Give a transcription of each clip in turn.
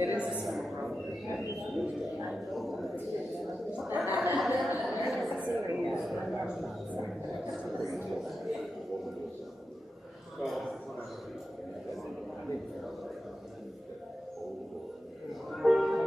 It is a summer problem. People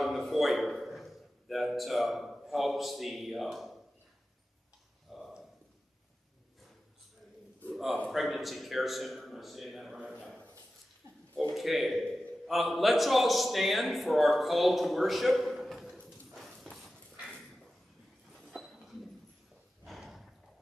out in the foyer that uh, helps the uh, uh, uh pregnancy care center. Am I saying that right now? Okay. Let's all stand for our call to worship.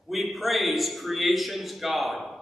We praise creation's God.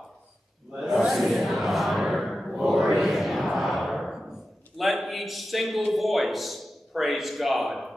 Blessing and honor, glory and power. Let each single voice praise God.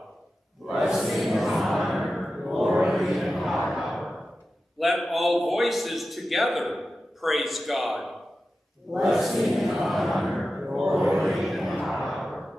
Blessing and honor, glory and power. Let all voices together praise God. Blessing and honor, glory and power.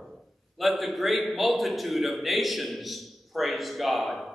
Let the great multitude of nations praise God.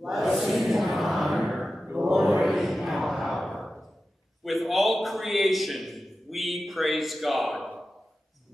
Blessing and honor, glory and power. With all creation, we praise God.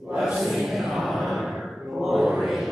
Blessing and honor, glory.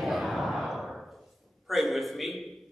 Pray with me.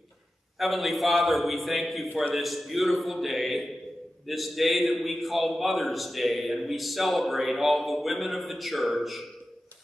Heavenly Father, we thank you for this beautiful day, this day that we call Mother's Day, and we celebrate all the women of the church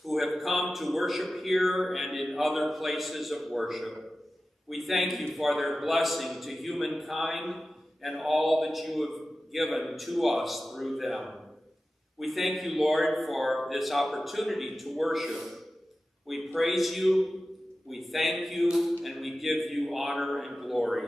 who have come to worship here and in other places of worship. We thank you for their blessing to humankind and all that you have given to us through them. We thank you, Lord, for this opportunity to worship. We praise you, we thank you and we give you honor and glory.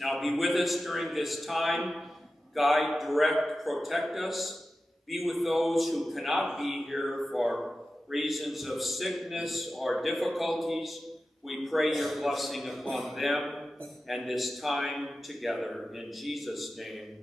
Now be with us during this time. Guide, direct, protect us. Be with those who cannot be here for reasons of sickness or difficulties. We pray your blessing upon them and this time together. In Jesus' name,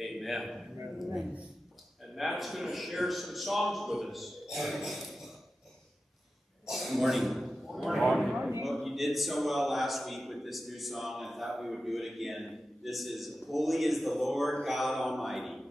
amen. amen. And Matt's going to share some songs with us. Good morning. Well, you did so well last week with this new song. I thought we would do it again. This is Holy is the Lord God Almighty.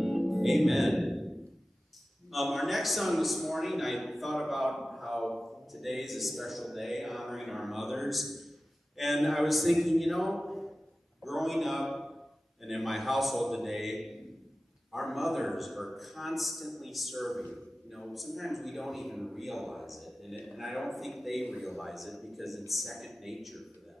Don't even realize it, and, it, and I don't think they realize it because it's second nature for them.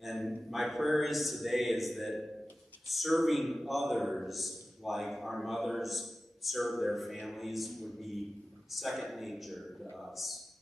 And my prayer is today is that serving others like our mothers serve their families would be second nature to us.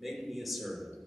Make me a servant.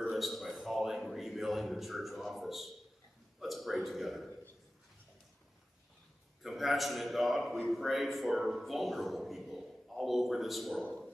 Prayer list by calling or emailing the church office. Let's pray together. Compassionate God, we pray for vulnerable people all over this world.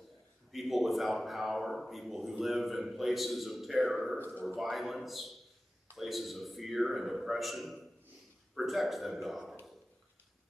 People without power, people who live in places of terror or violence, places of fear and oppression. Protect them, God.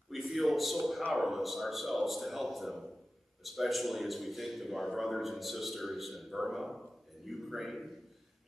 We feel so powerless ourselves to help them, especially as we think of our brothers and sisters in Burma and Ukraine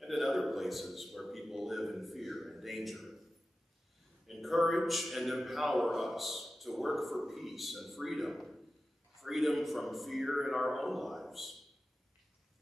and in other places where people live in fear and danger. Encourage and empower us to work for peace and freedom, freedom from fear in our own lives.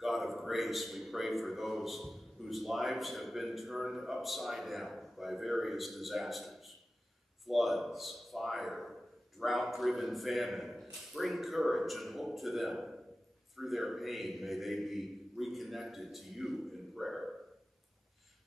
God of grace, we pray for those whose lives have been turned upside down by various disasters, floods, fire, drought-driven famine. Bring courage and hope to them. Through their pain, may they be reconnected to you in prayer.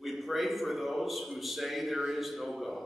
We pray for those who say there is no God.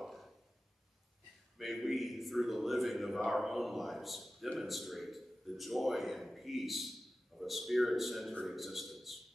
May we, through the living of our own lives, demonstrate the joy and peace of a spirit-centered existence.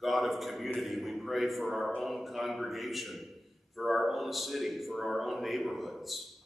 God of community, we pray for our own congregation, for our own city, for our own neighborhoods.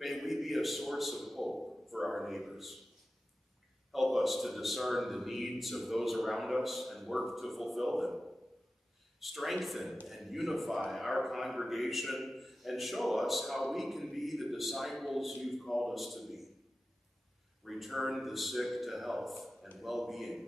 May we be a source of hope for our neighbors. Help us to discern the needs of those around us and work to fulfill them. Strengthen and unify our congregation and show us how we can be the disciples you've called us to be. Return the sick to health and well-being.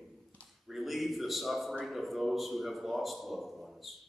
Relieve the suffering of those who have lost loved ones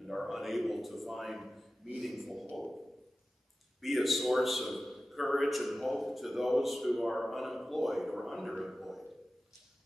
and are unable to find meaningful hope. Be a source of courage and hope to those who are unemployed or underemployed.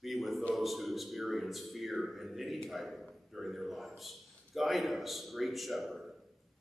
Be with those who experience fear in any type during their lives. Guide us, great shepherd,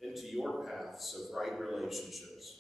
into your paths of right relationships.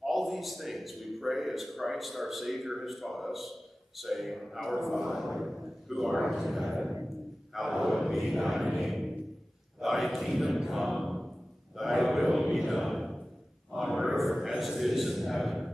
All these things we pray as Christ our Savior has taught us, saying, Our Father, who art in heaven, hallowed be thy name. Thy kingdom come, thy will be done, on earth as it is in heaven.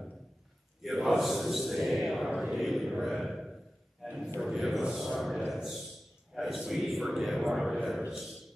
Give us this day our daily bread, and forgive us our debts, as we forgive our debtors.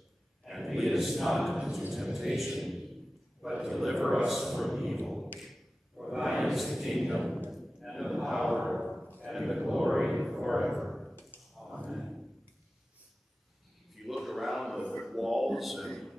And lead us not into temptation, but deliver us from evil. For thine is the kingdom, and the power, and the glory forever. Amen. If you look around the walls and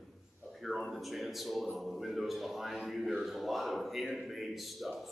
up here on the chancel and on the windows behind you, there's a lot of handmade stuff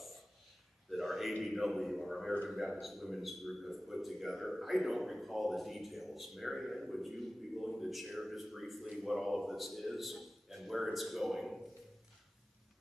that our ABW, our American Baptist Women's Group, have put together. I don't recall the details. Marianne, would you be willing to share just briefly what all of this is and where it's going?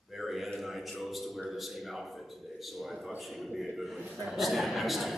Marianne and I chose to wear the same outfit today, so I thought she would be a good one to stand next to.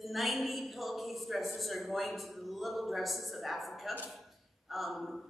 The 90 pillowcase dresses are going to the Little Dresses of Africa. Um,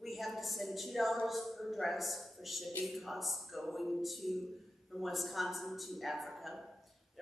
we have to send $2 per dress for shipping costs going to from Wisconsin to Africa.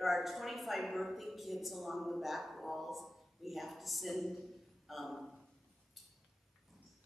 There are 25 birthing kits along the back walls. We have to send um,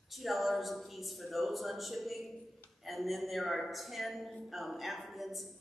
$2 a piece for those on shipping. And then there are 10 um,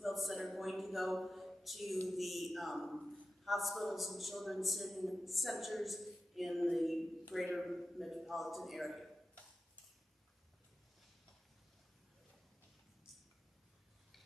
quilts that are going to go to the um, hospitals and children's centers in the greater metropolitan area.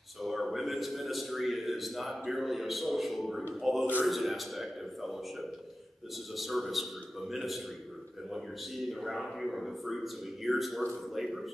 So our women's ministry is not merely a social group, although there is an aspect of fellowship. This is a service group, a ministry group, and what you're seeing around you are the fruits of a year's worth of labors.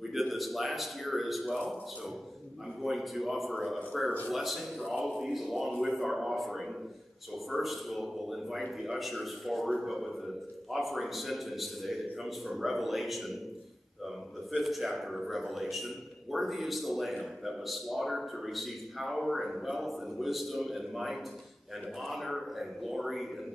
We did this last year as well, so I'm going to offer a prayer of blessing for all of these along with our offering. So first, we'll, we'll invite the ushers forward, but with the offering sentence today that comes from Revelation, um, the fifth chapter of Revelation. Worthy is the Lamb that was slaughtered to receive power and wealth and wisdom and might and honor and glory and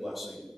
blessing.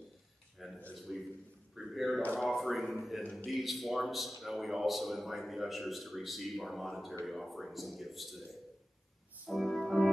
And as we've prepared our offering in these forms, now we also invite the ushers to receive our monetary offerings and gifts today.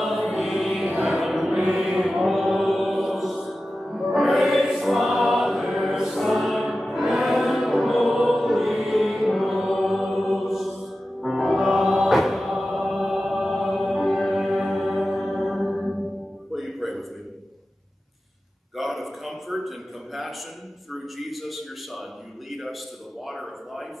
Us to the water of life,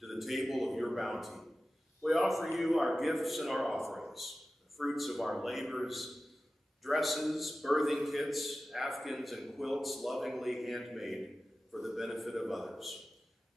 to the table of your bounty. We offer you our gifts and our offerings, the fruits of our labors, dresses, birthing kits, afghans, and quilts lovingly handmade for the benefit of others.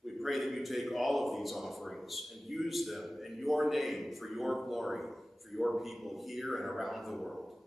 We pray that you take all of these offerings and use them in your name for your glory, for your people here and around the world.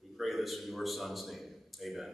We pray this in your Son's name. Amen.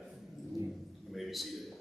You may be seated.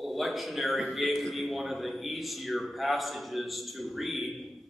The lectionary gave me one of the easier passages to read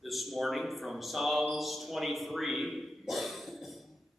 this morning from Psalms 23.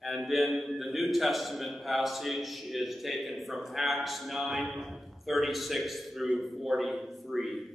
And then the New Testament passage is taken from Acts 9 36 through 43.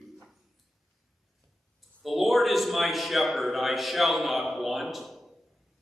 The Lord is my shepherd, I shall not want.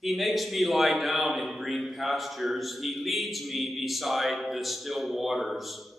He makes me lie down in green pastures. He leads me beside the still waters.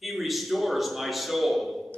He restores my soul.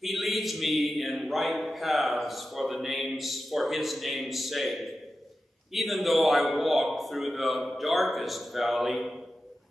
He leads me in right paths for the name's for his name's sake. Even though I walk through the darkest valley,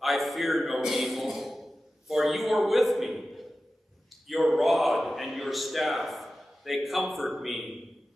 I fear no evil, for you are with me. Your rod and your staff, they comfort me.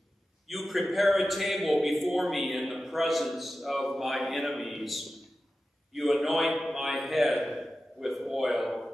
You prepare a table before me in the presence of my enemies. You anoint my head with oil.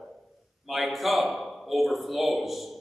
My cup overflows.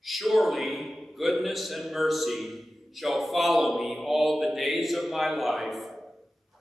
Surely goodness and mercy shall follow me all the days of my life,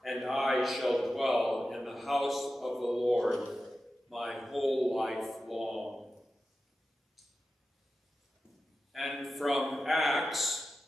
and I shall dwell in the house of the Lord my whole life long. And from Acts,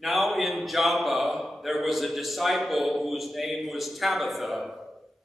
now in Joppa there was a disciple whose name was Tabitha,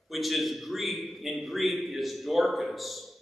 which is Greek, in Greek is Dorcas.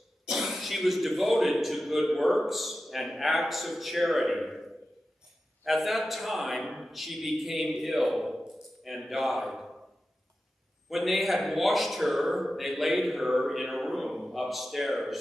She was devoted to good works and acts of charity. At that time, she became ill and died. When they had washed her, they laid her in a room upstairs.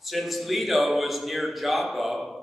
Since Lydda was near Joppa,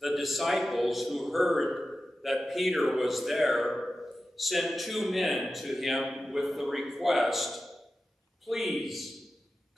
the disciples who heard that Peter was there sent two men to him with the request, Please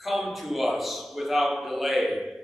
come to us without delay.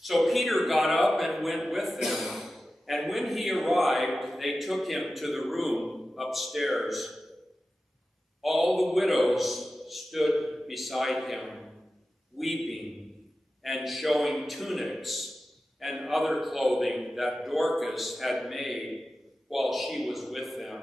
So Peter got up and went with them, and when he arrived, they took him to the room upstairs. All the widows stood beside him, weeping and showing tunics and other clothing that Dorcas had made while she was with them.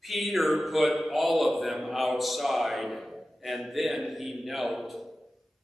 Peter put all of them outside, and then he knelt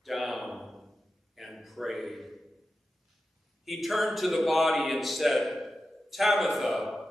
down and prayed. He turned to the body and said, Tabitha,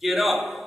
get up.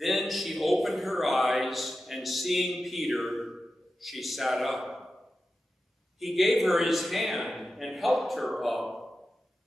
Then she opened her eyes, and seeing Peter, she sat up. He gave her his hand and helped her up.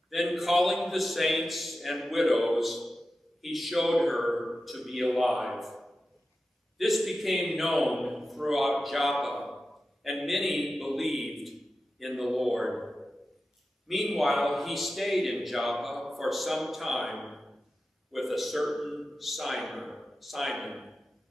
Then, calling the saints and widows, he showed her to be alive. This became known throughout Joppa, and many believed in the Lord. Meanwhile, he stayed in Joppa for some time with a certain Simon, Simon,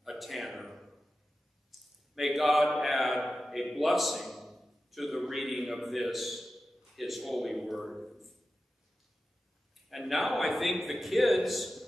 a tanner. May God add a blessing to the reading of this, his holy word. And now I think the kids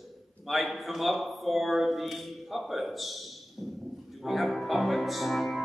might come up for the puppets. Do we have puppets?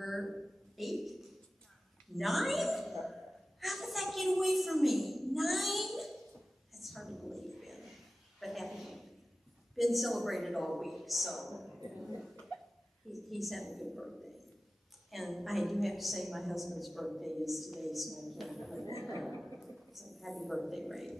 Were eight? Nine? How did that get away from me? Nine? That's hard to believe, Ben. But happy. Ben celebrated all week, so he, he's had a good birthday. And I do have to say, my husband's birthday is today, so I can't really. So happy birthday, Ray.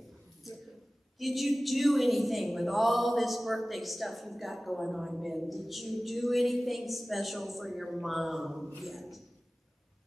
Did you do anything with all this birthday stuff you've got going on, Ben? Did you do anything special for your mom yet?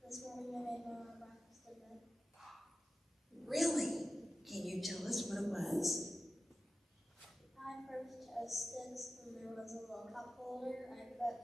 This morning I made my own breakfast in bed. Really? Can you tell us what it was? I first chose sticks and there was a little cup holder. I put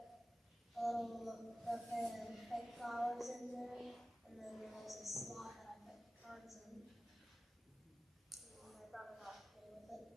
a little bouquet of fake flowers in there and then there was a slot that I put cards in. And my brother helped me with it.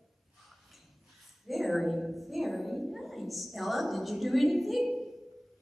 Very, very nice. Ella, did you do anything?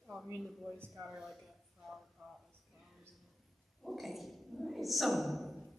Oh, me and the boys got her like a flower pot with flowers. Okay, all right, so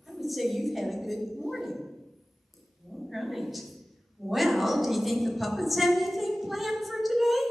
I would say you've had a good morning. All right. Well, do you think the puppets have anything planned for today?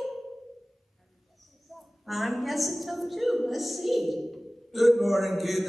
I'm guessing so too. Let's see. Good morning, kids.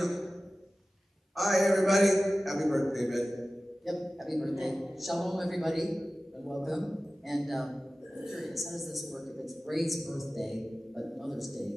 Hi, everybody. Happy birthday, Ben. Yep, happy birthday. Shalom, everybody, and welcome. And um, I'm curious, how does this work? If it's Ray's birthday, but Mother's Day,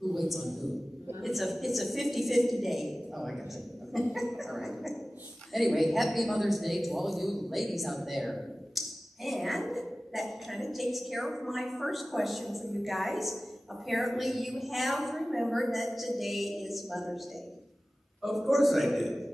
who waits on who? It's a, it's a 50-50 day. Oh, I got you. Okay. All right. Anyway, happy Mother's Day to all you ladies out there. And that kind of takes care of my first question for you guys. Apparently you have remembered that today is Mother's Day. Of course I did.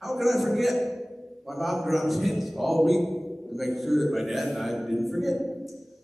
How could I forget? My mom drops hints all week to make sure that my dad and I didn't forget.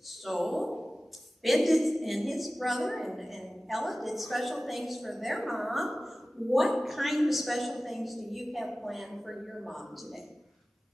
So, Ben did, and his brother and, and Ella did special things for their mom. What kind of special things do you have planned for your mom today?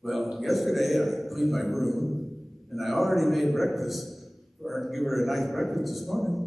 Well, yesterday I cleaned my room, and I already made breakfast for her and give her a nice breakfast this morning.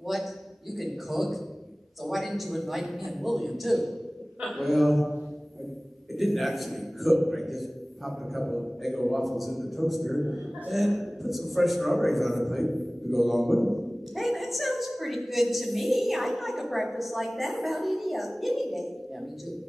What? You can cook? So why didn't you invite me and William too? Well, I, I didn't actually cook. I just popped a couple of Eggo waffles in the toaster and put some fresh strawberries on the plate to go along with them. Hey, that sounds pretty good to me. I'd like a breakfast like that about any, uh, any day. Yeah, me too.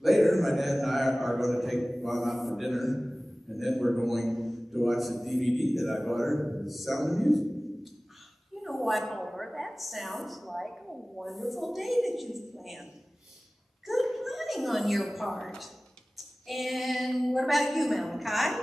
Later, my dad and I are going to take mom out for dinner, and then we're going to watch the DVD that I bought her, The Sound of Music. You know what, Homer? That sounds like a wonderful day that you've planned. Good planning on your part. And what about you, Malachi?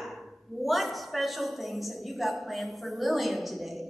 What special things have you got planned for Lillian today?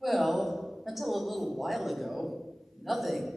Well, until a little while ago, nothing.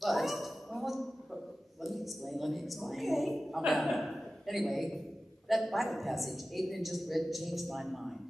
But, well, let, let me explain, let me explain. Okay. How? Anyway, that Bible passage Adrian just read changed my mind.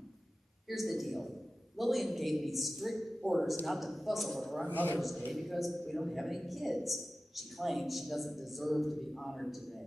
Here's the deal. Lillian gave me strict orders not to fuss over her on Mother's Day because we don't have any kids. She claims she doesn't deserve to be honored today.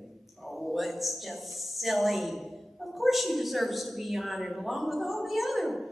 Oh, it's just silly. Of course she deserves to be honored along with all the other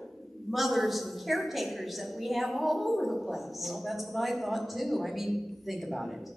mothers and caretakers that we have all over the place. Well, that's what I thought too. I mean, think about it.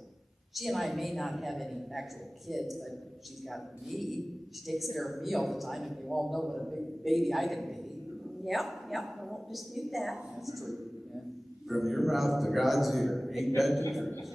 She and I may not have any actual kids, but she's got me. She takes care of me all the time, and you all know what a big baby I can be. Yep, yep, I won't dispute that. That's true. Yeah. From your mouth to God's ear. Ain't that the truth?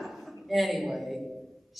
Anyway, anyway,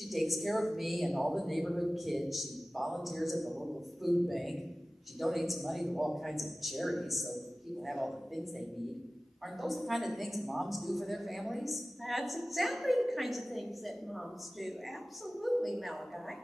she takes care of me and all the neighborhood kids. She volunteers at the local food bank. She donates money to all kinds of charities so people have all the things they need. Aren't those the kind of things moms do for their families? That's exactly the kinds of things that moms do. Absolutely, Malachi.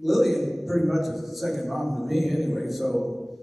Lillian pretty much is the second mom to me anyway, so,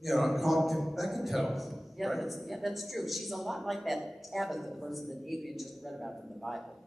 you know, I can, I can tell. Yeah, right? that's, yeah, that's true. She's a lot like that Tabitha person that Adrian just read about from the Bible.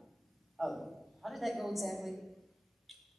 Oh, how did that go exactly?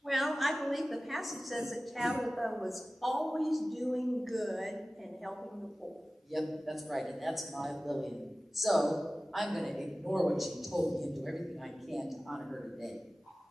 Well, I believe the passage says that Tabitha was always doing good and helping the poor. Yep, that's right, and that's my Lillian. So I'm going to ignore what she told me and do everything I can to honor her today.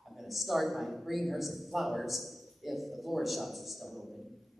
I'm going to start by bringing her some flowers if the florist shops are still open.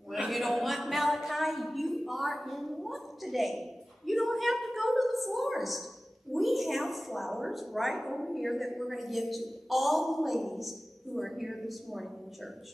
Well, you know what, Malachi? You are in luck today. You don't have to go to the florist. We have flowers right over here that we're gonna give to all the ladies who are here this morning in church.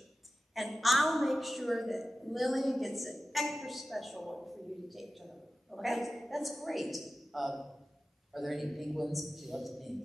And I'll make sure that Lillian gets an extra special one for you to take to her, okay? That's great. Uh, are there any pink ones? She loves pink.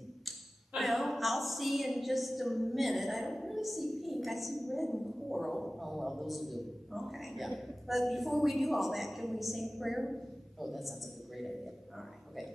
Well, I'll see in just a minute. I don't really see pink, I see red and coral. Oh, well, those will do. Okay. Yeah. But before we do all that, can we sing prayer? Oh, that sounds like a great idea. All right. Okay.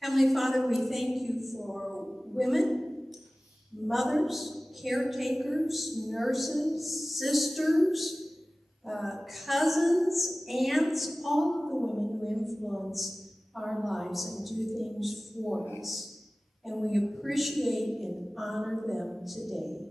Heavenly Father, we thank you for women, mothers, caretakers, nurses, sisters, uh, cousins, aunts, all of the women who influence our lives and do things for us. And we appreciate and honor them today.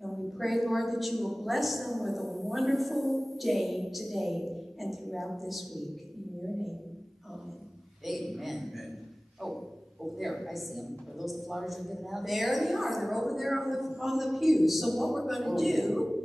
And we pray, Lord, that you will bless them with a wonderful day today and throughout this week. In your name, amen. Amen. Oh, over there, I see them. Are those the flowers you're giving out? There they are. They're over there on the on the pews. So what we're going to oh. do,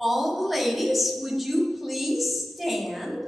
all the ladies, would you please stand?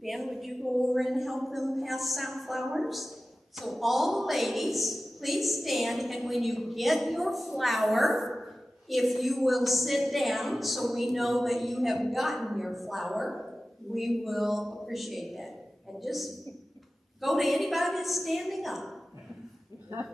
Ben, would you go over and help them pass out flowers? So all the ladies, please stand, and when you get your flower, if you will sit down so we know that you have gotten your flower, we will appreciate that. And just go to anybody that's standing up. I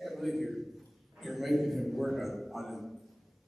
can't believe you're, you're making him work on, on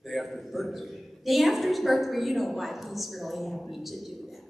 the day after his birthday. Day after his birthday, you know what, he's really happy to do that.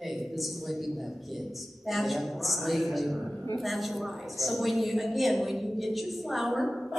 Hey, this is why people have kids. That's right. That's right. So when you, again, when you get your flower,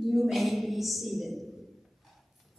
you may be seated.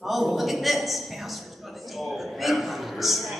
Oh, look at this, Pastor's gonna take the oh, big ones.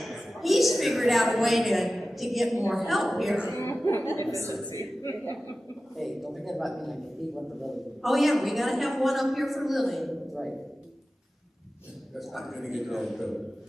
He's figured out a way to, to get more help here. Hey, don't forget about me. I need one for Lily. Oh yeah, we gotta have one up here for Lily. That's right. That's not gonna get you all in trouble.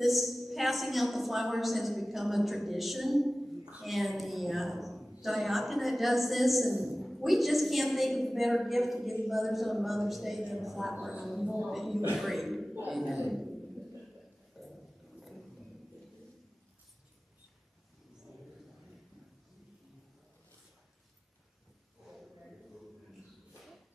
This passing out the flowers has become a tradition, and the uh, diaconate does this, and we just can't think of a better gift to give mothers on Mother's Day than a flower, we hope that you agree. Amen.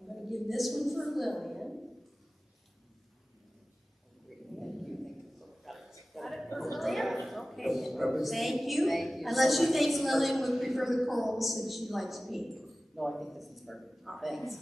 I'm gonna give this one for Lillian. Got it for Lillian? Okay. Thank you. Thank you Unless so you much. think Lillian would prefer the corals since she likes pink. No, I think this is perfect. Thanks.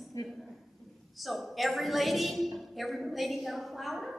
So every lady, every lady got a flower?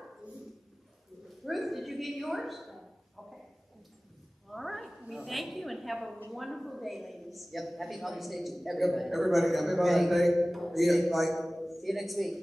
Ruth, did you get yours? Okay. All right, we thank you and have a wonderful day, ladies. Yep, happy Mother's Day to everybody. Everybody, happy Mother's Day. See you, bye. See you next week.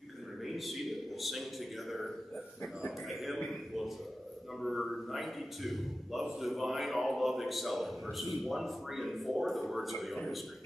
You can remain seated. We'll sing together uh, a hymn with uh, number 92, Love Divine, All Love Excelling, verses 1, 3, and 4. The words are on the screen.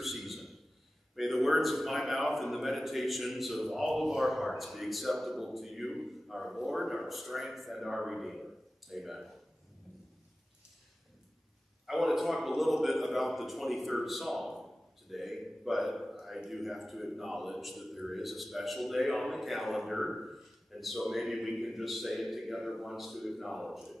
The 23rd Psalm today, but I do have to acknowledge that there is a special day on the calendar, and so maybe we can just say it together once to acknowledge it.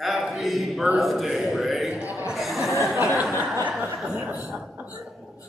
Happy birthday, Ray!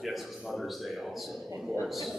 yes, it's Mother's Day also, of course.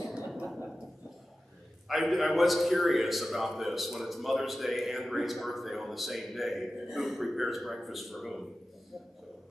I, I was curious about this. When it's Mother's Day and Ray's birthday on the same day, who prepares breakfast for whom?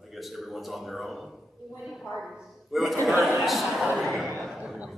I guess everyone's on their own. We went to parties. We went to. There we go.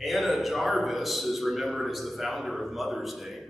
Anna Jarvis is remembered as the founder of Mother's Day.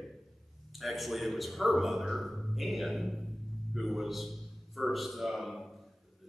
Actually, it was her mother, Anne, who was first, um,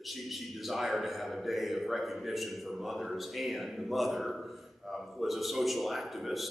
she, she desired to have a day of recognition for mothers. Anne, the mother, um, was a social activist.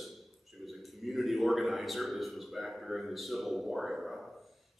She was a community organizer. This was back during the Civil War era.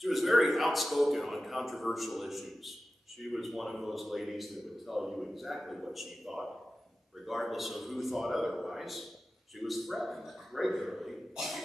She was very outspoken on controversial issues. She was one of those ladies that would tell you exactly what she thought, regardless of who thought otherwise. She was threatened regularly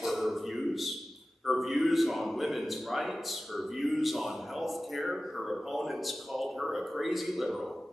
for her views, her views on women's rights, her views on health care. Her opponents called her a crazy liberal.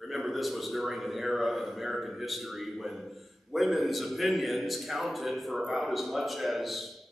Remember, this was during an era in American history when women's opinions counted for about as much as,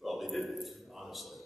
well, they didn't, honestly.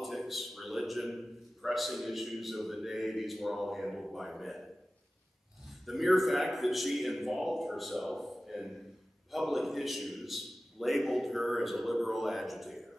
Politics, religion, pressing issues of the day, these were all handled by men. The mere fact that she involved herself in public issues labeled her as a liberal agitator.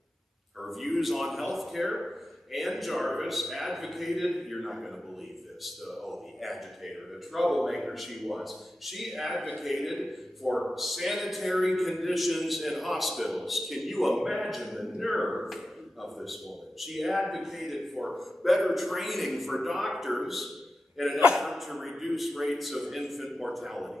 Her views on health care, Anne Jarvis advocated, you're not going to believe this, the, oh, the agitator, the troublemaker she was. She advocated for sanitary conditions in hospitals. Can you imagine the nerve of this woman? She advocated for better training for doctors in an effort to reduce rates of infant mortality.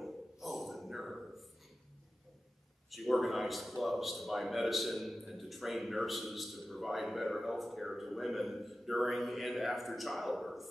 Oh, the nerve. She organized clubs to buy medicine and to train nurses to provide better health care to women during and after childbirth.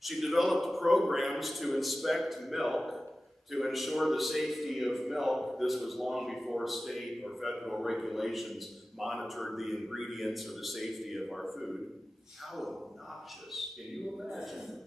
She developed programs to inspect milk to ensure the safety of milk. This was long before state or federal regulations monitored the ingredients or the safety of our food. How obnoxious. Can you imagine?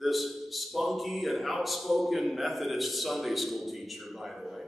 This spunky and outspoken Methodist Sunday school teacher, by the way,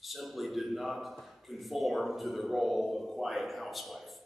simply did not conform to the role of quiet housewife.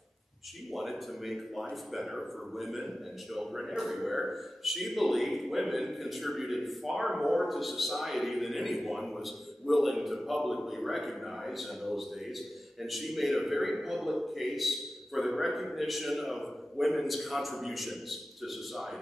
She wanted to make life better for women and children everywhere. She believed women contributed far more to society than anyone was willing to publicly recognize in those days, and she made a very public case for the recognition of women's contributions to society.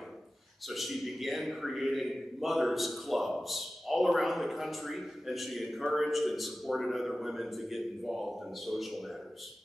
So she began creating mothers' clubs all around the country, and she encouraged and supported other women to get involved in social matters.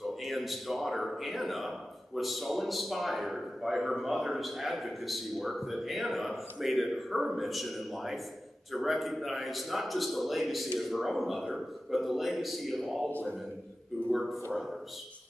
So Anne's daughter, Anna, was so inspired by her mother's advocacy work that Anna made it her mission in life to recognize not just the legacy of her own mother, but the legacy of all women who worked for others.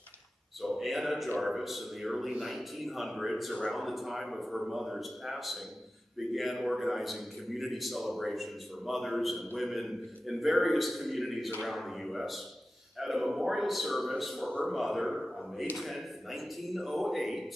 So Anna Jarvis, in the early 1900s, around the time of her mother's passing, began organizing community celebrations for mothers and women in various communities around the U.S. At a memorial service for her mother on May 10, 1908,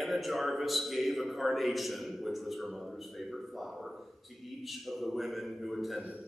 Anna Jarvis gave a carnation, which was her mother's favorite flower, to each of the women who attended.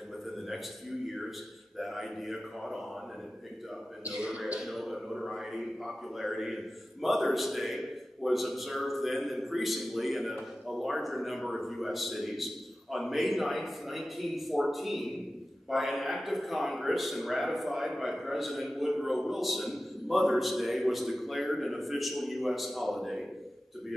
And within the next few years, that idea caught on and it picked up in notoriety and popularity. And Mother's Day was observed then increasingly in a, a larger number of U.S. cities. On May 9th, 1914, by an act of Congress and ratified by President Woodrow Wilson, Mother's Day was declared an official U.S. holiday to be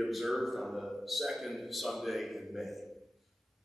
observed on the second Sunday in May.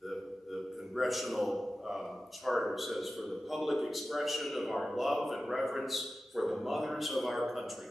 The, the congressional um, charter says, for the public expression of our love and reverence for the mothers of our country,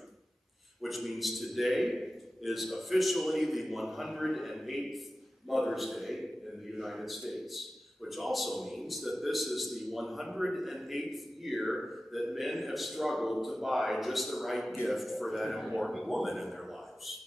which means today is officially the 108th Mother's Day in the United States, which also means that this is the 108th year that men have struggled to buy just the right gift for that important woman in their lives.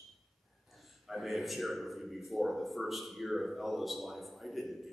I may have shared with you before, the first year of Ella's life, I gave her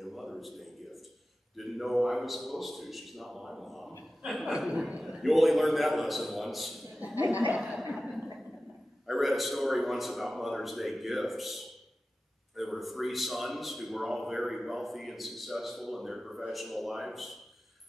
a Mother's Day gift didn't know I was supposed to. She's not my mom. you only learned that lesson once. I read a story once about Mother's Day gifts. There were three sons who were all very wealthy and successful in their professional lives,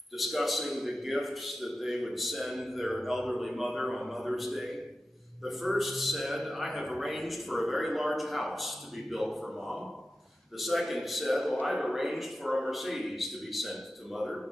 discussing the gifts that they would send their elderly mother on Mother's Day. The first said, I have arranged for a very large house to be built for Mom. The second said, Well, I've arranged for a Mercedes to be sent to Mother.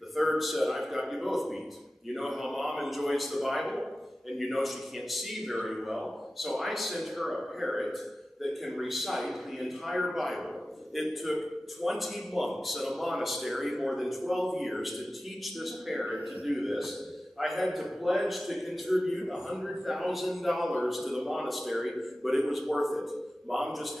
The third said, I've got you both beat. You know how Mom enjoys the Bible, and you know she can't see very well, so I sent her a parrot that can recite the entire Bible. It took 20 monks in a monastery more than 12 years to teach this parrot to do this. I had to pledge to contribute $100,000 to the monastery, but it was worth it. Mom just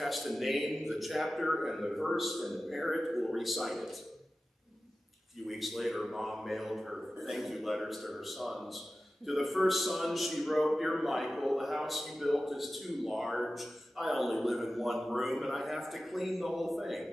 has to name the chapter and the verse, and the parrot will recite it. A few weeks later, Mom mailed her thank you letters to her sons. To the first son, she wrote, Dear Michael, the house you built is too large. I only live in one room, and I have to clean the whole thing.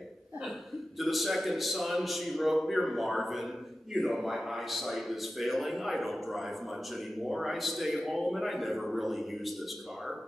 to the second son, she wrote, Dear Marvin, you know my eyesight is failing. I don't drive much anymore. I stay home, and I never really use this car.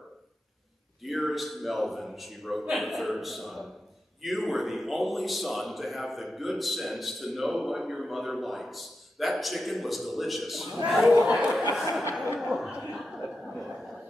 Dearest Melvin, she wrote to the third son, you were the only son to have the good sense to know what your mother likes. That chicken was delicious.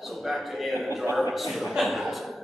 so back to Anna Jarvis for a moment.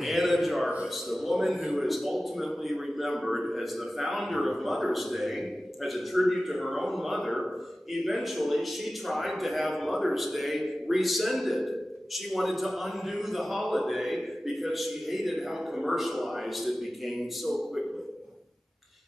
Anna Jarvis, the woman who is ultimately remembered as the founder of Mother's Day, as a tribute to her own mother, eventually she tried to have Mother's Day rescinded. She wanted to undo the holiday because she hated how commercialized it became so quickly.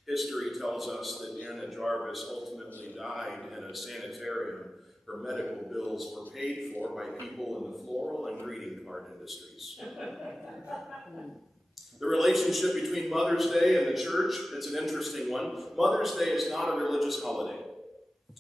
History tells us that Anna Jarvis ultimately died in a sanitarium. Her medical bills were paid for by people in the floral and greeting card industries. the relationship between Mother's Day and the church, it's an interesting one. Mother's Day is not a religious holiday.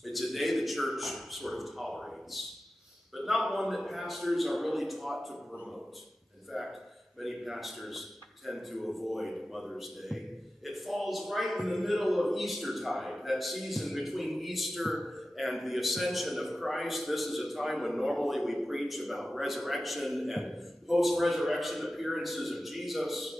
It's a day the church sort of tolerates, but not one that pastors are really taught to promote. In fact, many pastors tend to avoid Mother's Day. It falls right in the middle of Eastertide, that season between Easter and the ascension of Christ. This is a time when normally we preach about resurrection and post-resurrection appearances of Jesus,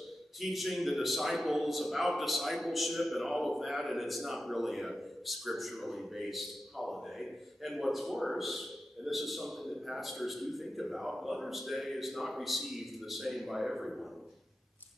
teaching the disciples about discipleship and all of that, and it's not really a scripturally based holiday. And what's worse, and this is something that pastors do think about, Mother's Day is not received the same by everyone.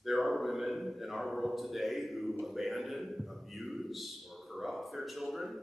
There are women in our world today who abandon, abuse, or corrupt their children,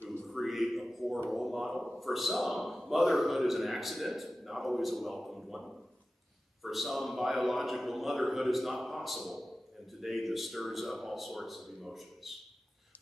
who create a poor role model. For some, motherhood is an accident, not always a welcomed one. For some, biological motherhood is not possible, and today this stirs up all sorts of emotions.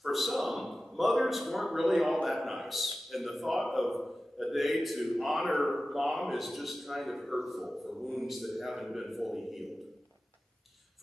For some, mothers weren't really all that nice, and the thought of a day to honor mom is just kind of hurtful for wounds that haven't been fully.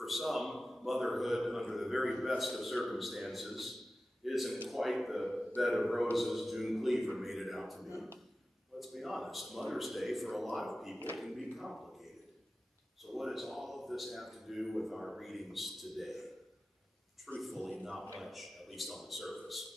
For some, motherhood, under the very best of circumstances, isn't quite the bed of roses June Cleaver made it out to be. Let's be honest, Mother's Day for a lot of people can be complicated. So what does all of this have to do with our readings today? Truthfully, not much, at least on the surface.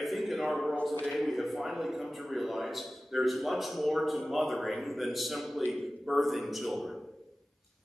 I think in our world today we have finally come to realize there's much more to mothering than simply birthing children.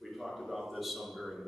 We talked about this some during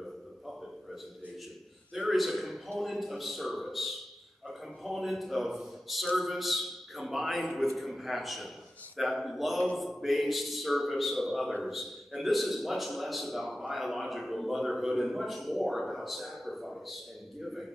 presentation. There is a component of service, a component of service combined with compassion, that love-based service of others. And this is much less about biological motherhood and much more about sacrifice and giving.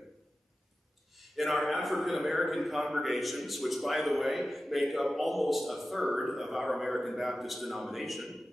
In our African American congregations, which by the way make up almost a third of our American Baptist denomination,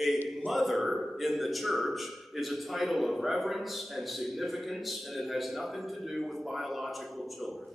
a mother in the church is a title of reverence and significance, and it has nothing to do with biological children.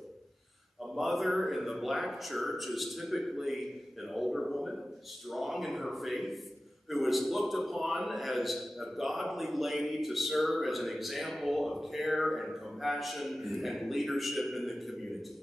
A mother in the black church is typically an older woman, strong in her faith, who is looked upon as a godly lady to serve as an example of care and compassion and leadership in the community.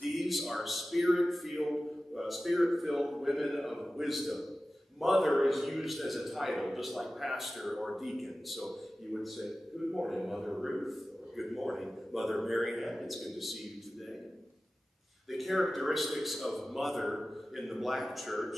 These are spirit-filled uh, spirit women of wisdom Mother is used as a title, just like pastor or deacon. So you would say, Good morning, Mother Ruth, or Good morning, Mother Mary Ann. It's good to see you today. The characteristics of mother in the black church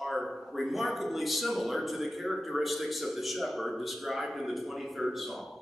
are remarkably similar to the characteristics of the shepherd described in the 23rd Psalm.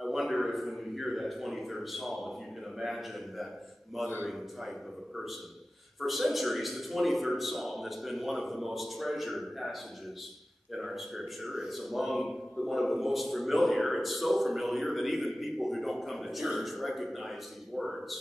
I wonder if when you hear that 23rd Psalm, if you can imagine that mothering type of a person. For centuries, the 23rd Psalm has been one of the most treasured passages in our scripture. It's among the, one of the most familiar. It's so familiar that even people who don't come to church recognize these words.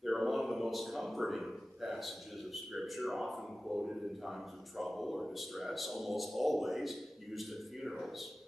They're among the most comforting passages of scripture, often quoted in times of trouble or distress, almost always used at funerals.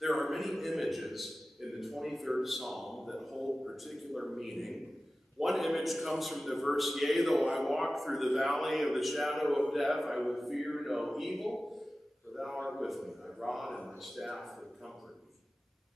There are many images in the 23rd Psalm that hold particular meaning one image comes from the verse, Yea, though I walk through the valley of the shadow of death, I will fear no evil, for thou art with me. Thy rod and thy staff, they comfort me.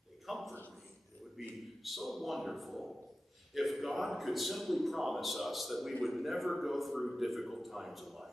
They comfort me. It would be so wonderful if God could simply promise us that we would never go through difficult times in life.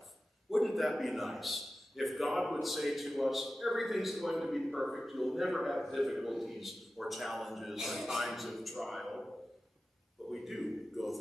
Wouldn't that be nice? If God would say to us, everything's going to be perfect, you'll never have difficulties or challenges or times of trial.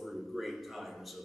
Through great times of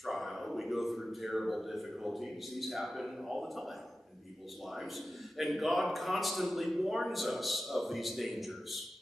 trial. We go through terrible difficulties. These happen all the time in people's lives. And God constantly warns us of these dangers.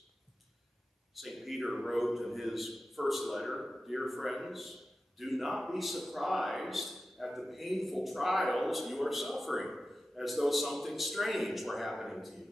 St. Peter wrote in his first letter, Dear friends, do not be surprised at the painful trials you are suffering, as though something strange were happening to you.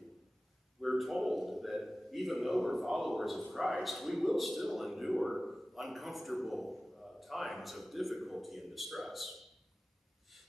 We're told that even though we're followers of Christ, we will still endure uncomfortable uh, times of difficulty and distress.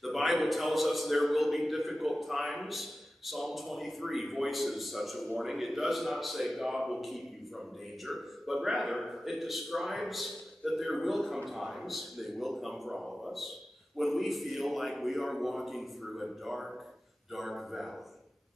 The Bible tells us there will be difficult times. Psalm 23 voices such a warning. It does not say God will keep you from danger, but rather it describes that there will come times, they will come for all of us, when we feel like we are walking through a dark, dark valley,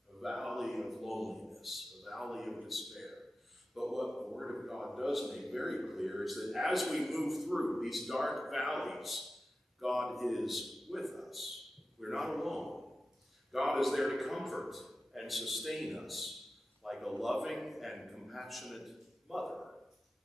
a valley of loneliness, a valley of despair. But what the Word of God does make very clear is that as we move through these dark valleys, God is with us. We're not alone. God is there to comfort and sustain us like a loving and compassionate mother.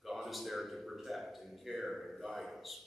God is there to protect and care and guide us.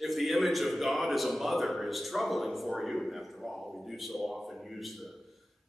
If the image of God as a mother is troubling for you, after all, we do so often use the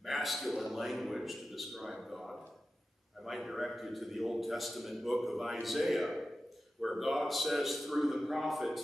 masculine language to describe God, I might direct you to the Old Testament book of Isaiah, where God says through the prophet,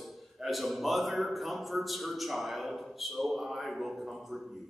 As a mother comforts her child, so I will comfort you.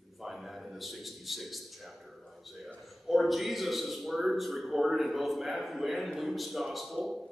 You can find that in the 66th chapter of Isaiah. Or Jesus' words recorded in both Matthew and Luke's Gospel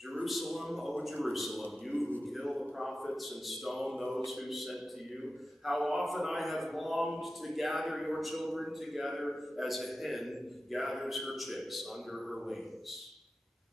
Jerusalem, O Jerusalem, you kill the prophets and stone those who sent to you, how often I have longed to gather your children together as a hen gathers her chicks under her wings.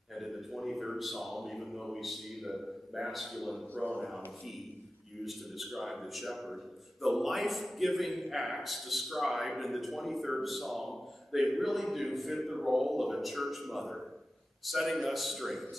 And in the 23rd Psalm, even though we see the masculine pronoun he used to describe the shepherd, the life-giving acts described in the 23rd Psalm, they really do fit the role of a church mother, setting us straight,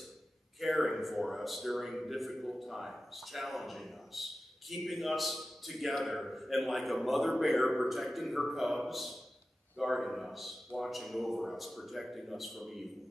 caring for us during difficult times, challenging us, keeping us together, and like a mother bear protecting her cubs, guarding us, watching over us, protecting us from evil.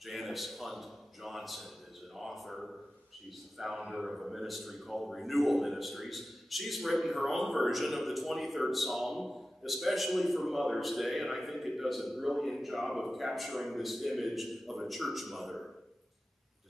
Janice Hunt Johnson is an author. She's the founder of a ministry called Renewal Ministries. She's written her own version of the 23rd Psalm, especially for Mother's Day, and I think it does a brilliant job of capturing this image of a church mother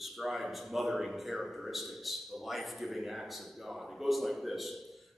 describes mothering characteristics, the life-giving acts of God. It goes like this.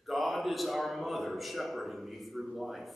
God is our mother, shepherding me through life.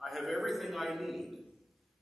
I have everything I need.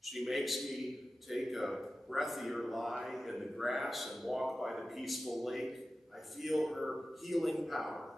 She makes me take a breathier lie in the grass and walk by the peaceful lake. I feel her healing power.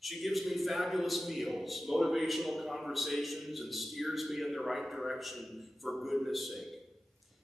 She gives me fabulous meals, motivational conversations, and steers me in the right direction for goodness sake.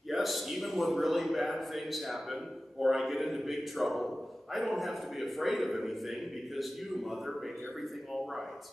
Yes, even when really bad things happen, or I get into big trouble, I don't have to be afraid of anything because you, Mother, make everything all right.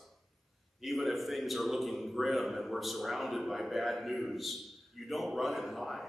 Even if things are looking grim and we're surrounded by bad news, you don't run and hide.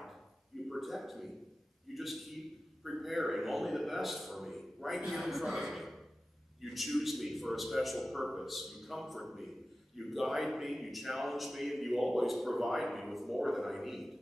You protect me. You just keep preparing only the best for me, right here in front of me. You choose me for a special purpose. You comfort me. You guide me, you challenge me, and you always provide me with more than I need.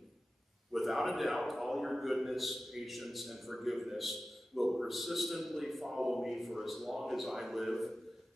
Without a doubt, all your goodness, patience, and forgiveness will persistently follow me for as long as I live,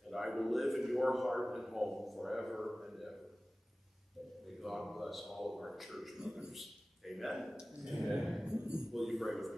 and I will live in your heart and home forever and ever. May God bless all of our church mothers. Amen. Amen. Will you pray with me?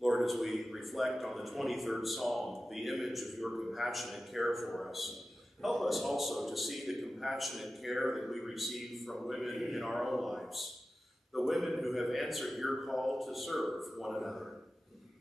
Lord, as we reflect on the 23rd Psalm, the image of your compassionate care for us, help us also to see the compassion and care that we receive from women in our own lives, the women who have answered your call to serve one another.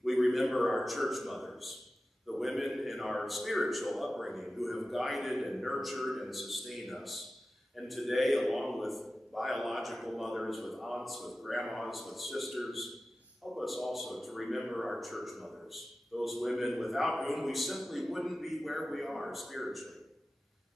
We remember our church mothers, the women in our spiritual upbringing who have guided and nurtured and sustained us. And today, along with biological mothers, with aunts, with grandmas, with sisters, help us also to remember our church mothers, those women without whom we simply wouldn't be where we are spiritually.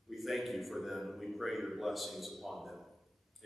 We thank you for them, and we pray your blessings upon them.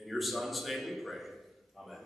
In your Son's name we pray. Amen.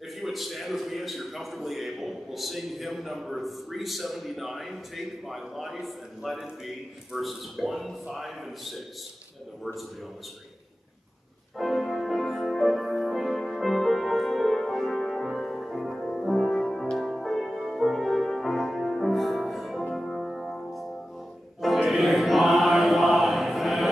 If you would stand with me as you're comfortably able, we'll sing hymn number 379, Take My Life and Let It Be, verses 1, 5, and 6. And the words will be on the screen.